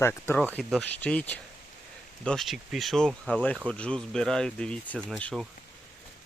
Так, трохи дощить. Дощик пішов, але ходжу, збираю, дивіться, знайшов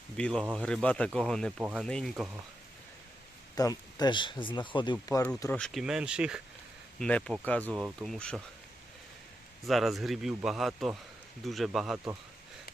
білого гриба, такого непоганенького. Там теж знаходив пару трошки менших, не показував, тому що зараз грибів багато, дуже багато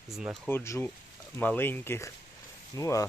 знаходжу маленьких. Ну а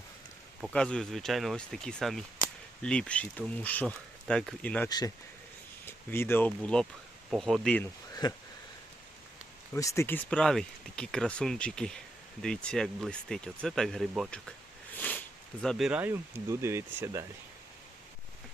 показую, звичайно, ось такі самі ліпші, тому що так інакше відео було б по годину. Ось такі справи, такі красунчики. Дивіться, як блистить. Оце так грибочок. Забираю, йду дивитися далі.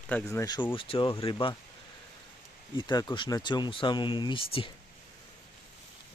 Так, знайшов ось цього гриба. І також на цьому самому місці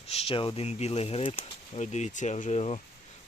ще один білий гриб. Ой, дивіться, я вже його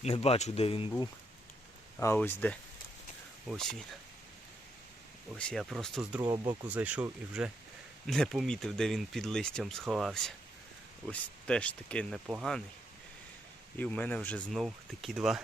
не бачу, де він був. А ось де. Ось він. Ось я просто з другого боку зайшов і вже не помітив, де він під листям сховався. Ось теж такий непоганий. І в мене вже знов такі два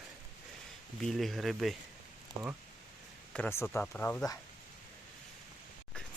білі гриби. О, красота, правда?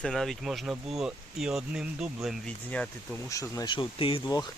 Це навіть можна було і одним дублем відзняти, тому що знайшов тих двох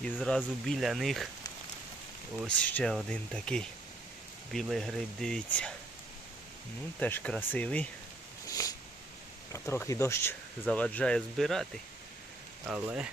і зразу біля них ось ще один такий білий гриб, дивіться. Ну, теж красивий. Трохи дощ заваджає збирати, але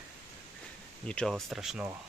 нічого страшного.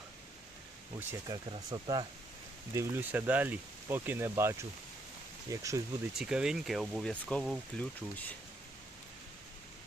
Ось яка красота. Дивлюся далі, поки не бачу. Як щось буде цікавеньке, обов'язково включусь.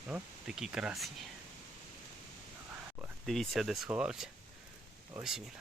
О, такі красні. Дивіться, де сховався. Ось він.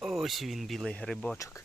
Ось він, білий грибочок.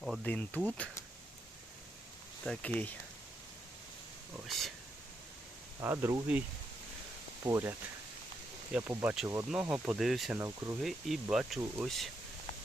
Один тут. Такий. Ось. А другий поряд. Я побачив одного, подивився навкруги і бачу ось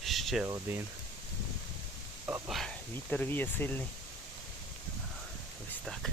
ще один. Опа, вітер віє сильний. Ось так.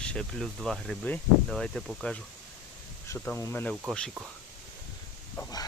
Ще плюс два гриби. Давайте покажу, що там у мене в кошику. Опа.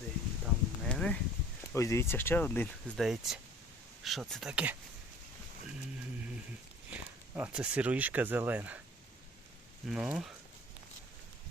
Де він там у мене? Ось дивіться, ще один, здається. Що це таке? А, це сироїшка зелена. Ну,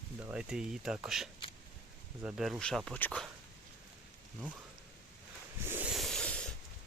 давайте її також заберу шапочку. Ну.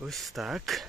Ось так.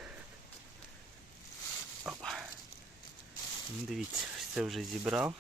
Опа. Ну, дивіться, це вже зібрав.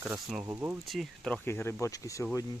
Красноголовці. Трохи грибочки сьогодні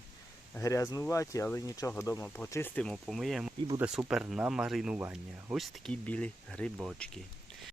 грязнуваті, але нічого, вдома почистимо, помиємо і буде супер на маринування. Ось такі білі грибочки.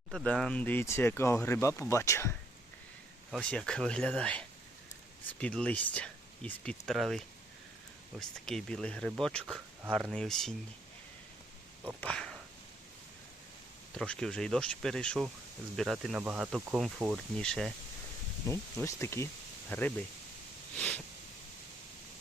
Та-дам, дивіться, якого гриба побачив. Ось як виглядає. З-під листя і з-під трави. Ось такий білий грибочок, гарний осінній. Опа. Трошки вже й дощ перейшов, збирати набагато комфортніше. Ну, ось такі гриби.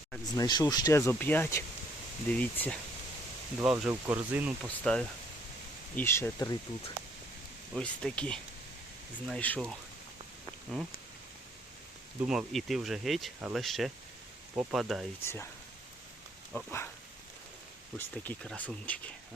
Так, знайшов ще зо 5. Дивіться. Два вже в корзину поставив. І ще три тут. Ось такі знайшов. Ну, Думав іти вже геть, але ще попадаються. Опа. Ось такі красунчики. А?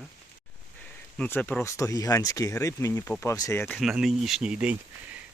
Ну це просто гігантський гриб мені попався як на нинішній день.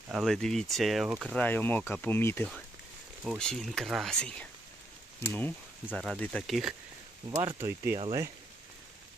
Але дивіться, я його краєм ока помітив. Ось він красень. Ну, заради таких варто йти, але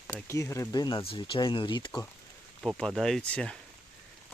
такі гриби надзвичайно рідко попадаються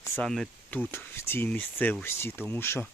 саме тут, в цій місцевості, тому що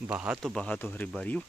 багато-багато грибарів,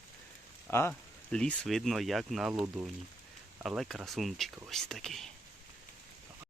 а ліс видно як на ладоні. Але красунчик ось такий.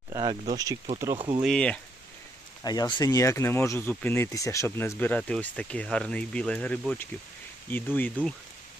Так, дощик потроху лиє. А я все ніяк не можу зупинитися, щоб не збирати ось таких гарних білих грибочків. Іду, іду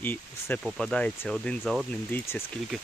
і все попадається один за одним. Дивіться, скільки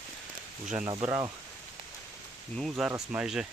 вже набрав. Ну, зараз майже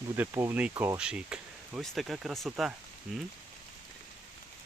буде повний кошик. Ось така красота. М?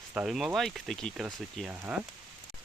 Ставимо лайк такій красоті, ага.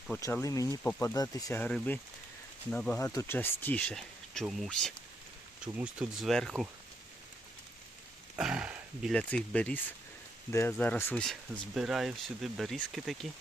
Почали мені попадатися гриби набагато частіше чомусь. Чомусь тут зверху біля цих беріз, де я зараз ось збираю сюди берізки такі.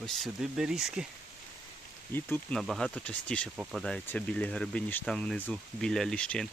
Ось сюди берізки. І тут набагато частіше попадаються білі гриби, ніж там внизу біля ліщин.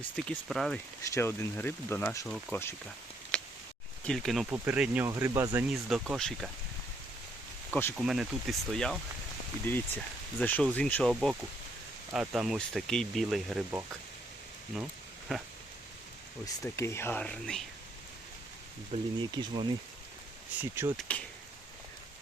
Ось такі справи. Ще один гриб до нашого кошика. Тільки но попереднього гриба заніс до кошика. Кошик у мене тут і стояв. І дивіться, зайшов з іншого боку, а там ось такий білий грибок. Ну, ха, ось такий гарний. Блін, які ж вони всі чіткі.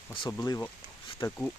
Особливо в таку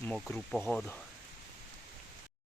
мокру погоду.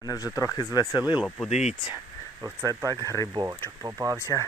Мене вже трохи звеселило, подивіться. Оце так грибочок попався.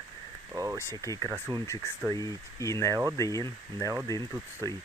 Ось який красунчик стоїть. І не один, не один тут стоїть.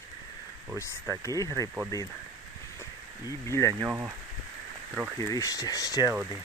Ось такий гриб один. І біля нього трохи вище ще один.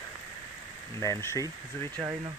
Менший, звичайно,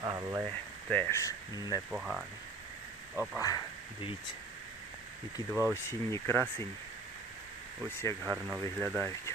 але теж непоганий. Опа, дивіться, які два осінні красені. Ось як гарно виглядають.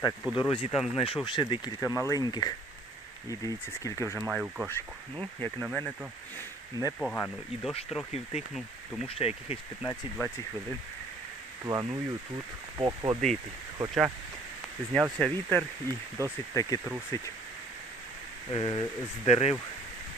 Так, по дорозі там знайшов ще декілька маленьких. І дивіться, скільки вже маю у кошику. Ну, як на мене, то непогано. І дощ трохи втихнув, тому що якихось 15-20 хвилин планую тут походити. Хоча знявся вітер і досить таки трусить е, з дерев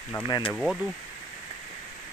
на мене воду.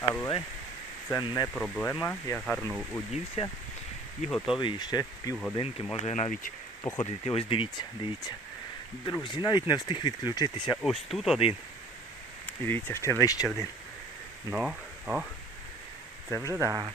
Але це не проблема. Я гарно одівся і готовий ще півгодинки, може навіть походити. Ось дивіться, дивіться. Друзі, навіть не встиг відключитися. Ось тут один. І дивіться, ще вище один. Ну, о, це вже да.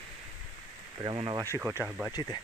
Прямо на ваших очах, бачите?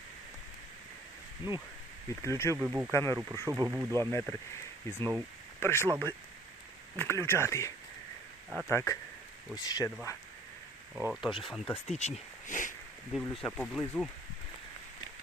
Ну, відключив би був камеру, пройшов би був 2 метри і знову прийшло би включати. А так, ось ще два. О, теж фантастичні. Дивлюся поблизу.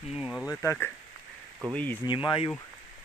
Ну, але так, коли її знімаю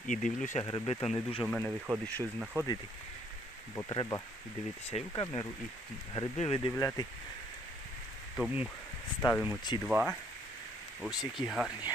і дивлюся, гриби, то не дуже в мене виходить щось знаходити. Бо треба дивитися і в камеру, і гриби видивляти. Тому ставимо ці два. Ось які гарні.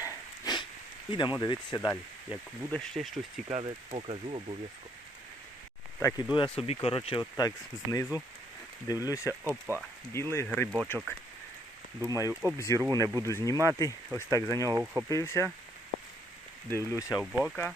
Ідемо дивитися далі. Як буде ще щось цікаве, покажу обов'язково. Так, іду я собі, коротше, отак знизу. Дивлюся, опа, білий грибочок. Думаю, обзірву, не буду знімати. Ось так за нього вхопився. Дивлюся в бока.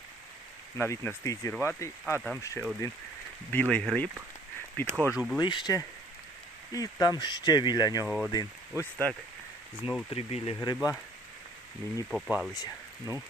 Навіть не встиг зірвати, а там ще один білий гриб. Підходжу ближче. І там ще біля нього один. Ось так. Знову три білі гриба мені попалися. Ну,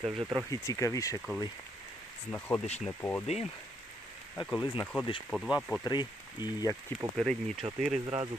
це вже трохи цікавіше, коли знаходиш не по один, а коли знаходиш по два, по три і як ті попередні чотири зразу,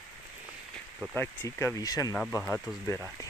то так цікавіше набагато збирати.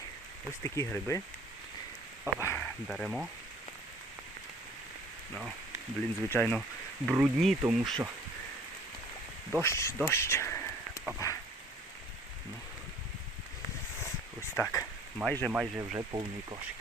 Ось такі гриби. Опа, беремо. Ну, блін, звичайно, брудні, тому що дощ, дощ. Опа. Ну. Ось так. Майже майже вже повний кошик.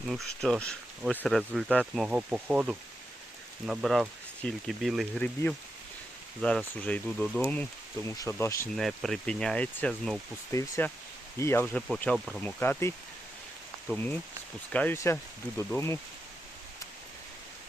Ну що ж, ось результат мого походу. Набрав стільки білих грибів. Зараз вже йду додому, тому що дощ не припиняється, знов пустився. І я вже почав промокати. Тому спускаюся, йду додому.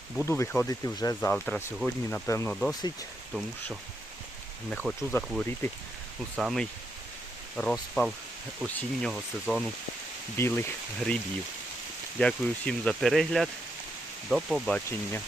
Буду виходити вже завтра. Сьогодні, напевно, досить, тому що не хочу захворіти у самий розпал осіннього сезону білих грибів. Дякую всім за перегляд. До побачення.